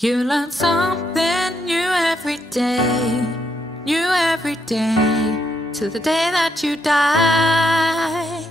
You learn something new every day, new every day, till the day that you die.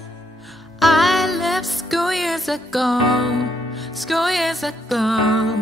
I left school years ago, school years ago,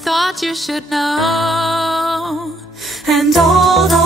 thought you should know, and all the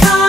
come.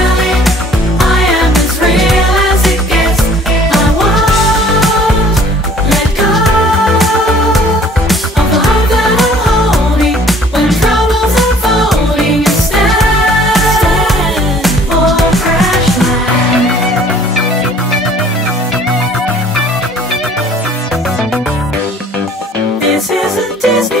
doesn't